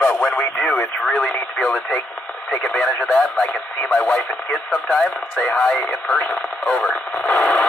but when we do, it's really neat to be able to take take advantage of that, and I can see my wife and kids sometimes and say hi in person. Over.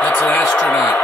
That's an astronaut.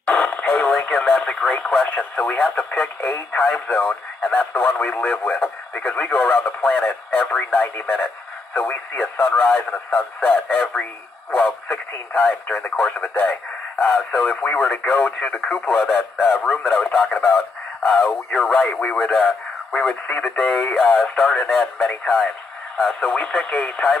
Hey Lincoln, that's a great question. So we have to pick a time zone, and that's the one we live with because we go around the planet every 90 minutes. So we see a sunrise and a sunset every, well, 16 times during the course of a day. Uh, so if we were to go to the cupola, that uh, room that I was talking about, uh, you're right. We would uh, we would see the day uh, start and end many times. Uh, so we pick a time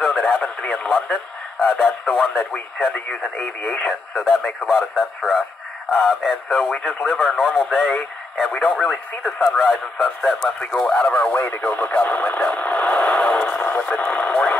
zone that happens to be in London. Uh, that's the one that we tend to use in aviation. So that makes a lot of sense for us. Um, and so we just live our normal day, and we don't really see the sunrise and sunset unless we go out of our way to go look out the window. So when the morning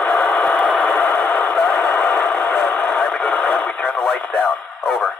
time to go to bed, we turn the lights down. Over.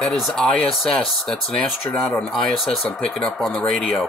That is ISS. That's an astronaut on ISS. I'm picking up on the radio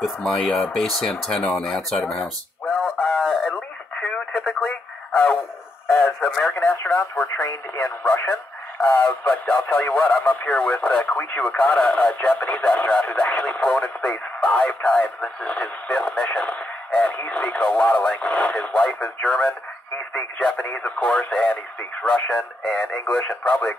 with my uh, base antenna on the outside of my house. Well, uh, at least two typically. Uh, as American astronauts, we're trained in Russian. Uh, but I'll tell you what, I'm up here with uh, Koichi Wakata, a Japanese astronaut who's actually flown in space five times. This is his fifth mission, and he speaks a lot of languages. His wife is German. He speaks Japanese, of course, and he speaks Russian and English, and probably a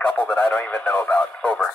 couple that I don't even know about. Over.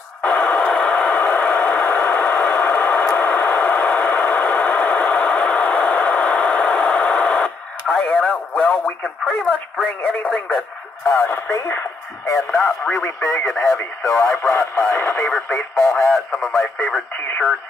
Hi, Anna. Well, we can pretty much bring anything that's uh, safe and not really big and heavy. So I brought my favorite baseball hat, some of my favorite T-shirts,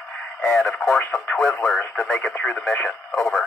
and of course some Twizzlers to make it through the mission. Over.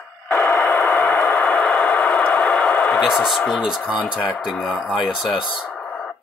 I guess the school is contacting uh, ISS.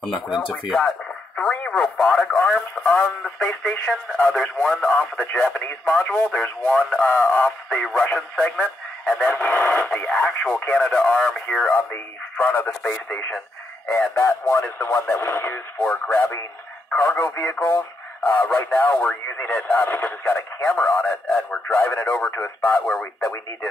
I'm not going to Well, interfere. we've got three robotic arms on the space station. Uh, there's one off of the Japanese module. There's one uh, off the Russian segment, and then we have the actual Canadarm here on the front of the space station. And that one is the one that we use for grabbing cargo vehicles. Uh, right now, we're using it uh, because it's got a camera on it, and we're driving it over to a spot where we that we need to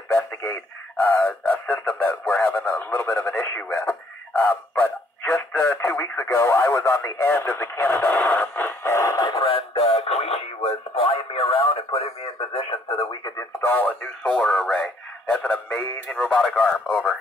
investigate uh, a system that we're having a little bit of an issue with. Um, but just uh, two weeks ago, I was on the end of the Canadarm, and my friend uh, Koichi was flying me around and putting me in position so that we could install a new solar array. That's an amazing robotic arm. Over.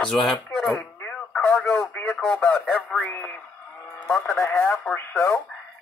This is what happened. Get a Oh, new cargo vehicle about every month and a half or so,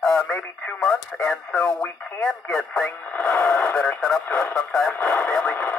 uh, maybe two months, and so we can get things uh, that are sent up to us. Sometimes family can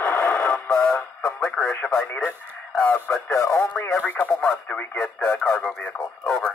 some uh, some licorice if I need it, uh, but uh, only every couple months do we get uh, cargo vehicles. Over.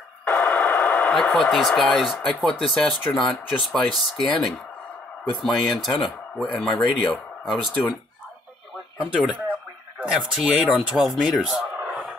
I caught these guys. I caught this astronaut just by scanning with my antenna and my radio. I was doing. I'm doing it. FT8 on 12 meters.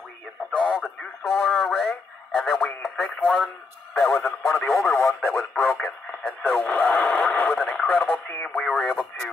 We installed a new solar array, and then we fixed one that was one of the older ones that was broken. And so, uh, working with an incredible team, we were able to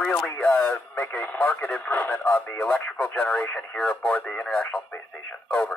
really uh, make a market improvement on the electrical generation here aboard the International Space Station. Over.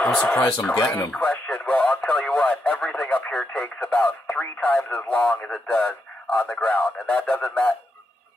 I'm surprised I'm getting them. question. Well, I'll tell you what. Everything up here takes about three times as long as it does on the ground, and that doesn't matter.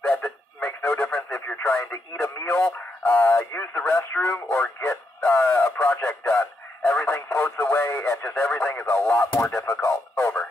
That makes no difference if you're trying to eat a meal, uh, use the restroom, or get uh, a project done. Everything floats away, and just everything is a lot more difficult. Over.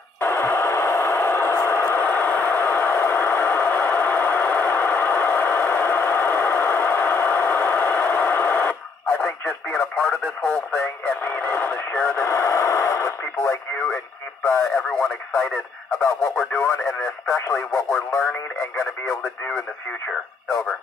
I think just being a part of this whole thing and being able to share this with people like you and keep uh, everyone excited about what we're doing and especially what we're learning and going to be able to do in the future. Over.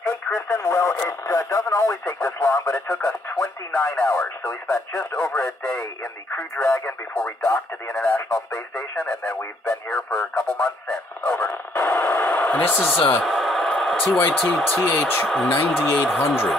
Hey, Kristen. Well, it uh, doesn't always take this long, but it took us 29 hours. So we spent just over a day in the Crew Dragon before we docked to the International Space Station, and then we've been here for a couple months since. Over. And this is uh, TYT TH9800.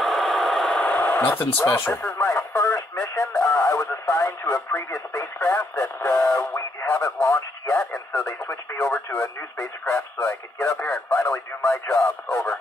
Nothing special. Well, this is my first mission. Uh, I was assigned to a previous spacecraft that uh, we haven't launched yet, and so they switched me over to a a new spacecraft so I could get up here and finally do my job. Over.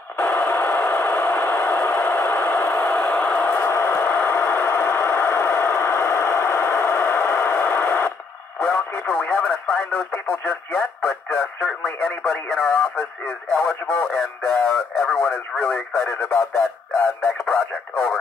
Well, Keeper, we haven't assigned those people just yet, but uh, certainly anybody in our office is eligible, and uh, everyone is really excited about that uh, next project. Over.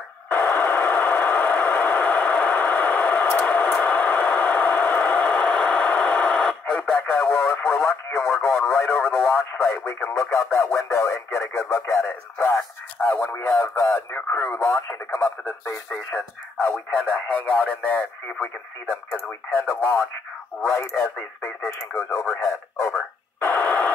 Hey, Becca, well, if we're lucky and we're going right over the launch site, we can look out that window and get a good look at it. In fact, uh, when we have uh, new crew launching to come up to the space station, uh, we tend to hang out in there and see if we can see them because we tend to launch right as the space station goes overhead. Over.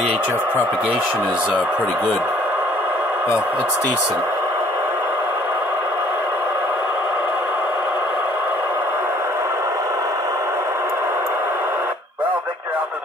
VHF propagation is uh, pretty good. Well, it's decent. Well, Victor Alpha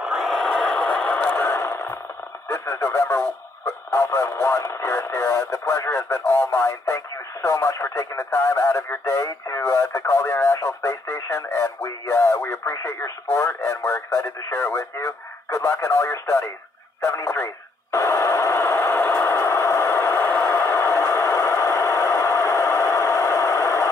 3, this is November Alpha 1, Sierra Sierra. The pleasure has been all mine. Thank you so much for taking the time out of your day to uh, to call the International Space Station, and we uh, we appreciate your support, and we're excited to share it with you. Good luck in all your studies. 73s.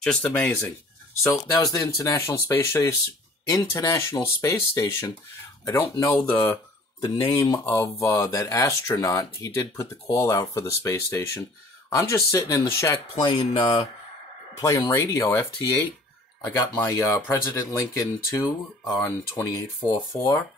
Just amazing. So that was the International Space Station. International Space Station. I don't know the the name of uh, that astronaut. He did put the call out for the space station. I'm just sitting in the shack playing uh, playing radio FT8. I got my uh, President Lincoln 2 on 2844.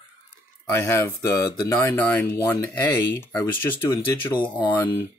I have the the 991A. I was just doing digital on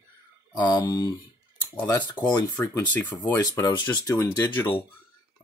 um well that's the calling frequency for voice, but I was just doing digital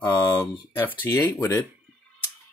um, FT8 with it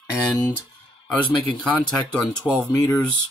and I was making contact on 12 meters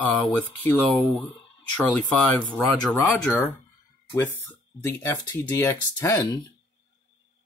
uh, with Kilo Charlie 5 Roger Roger with the FTDX 10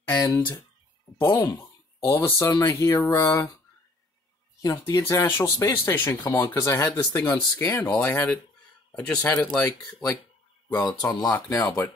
and boom all of a sudden I hear uh, you know the International Space Station come on because I had this thing on scan. All I had it I just had it like like well it's on lock now but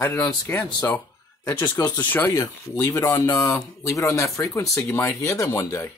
I had it on scan. So that just goes to show you leave it on uh, leave it on that frequency. You might hear them one day.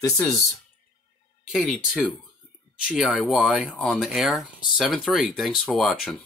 This is KD 2 GIY on the air. 7-3 thanks for watching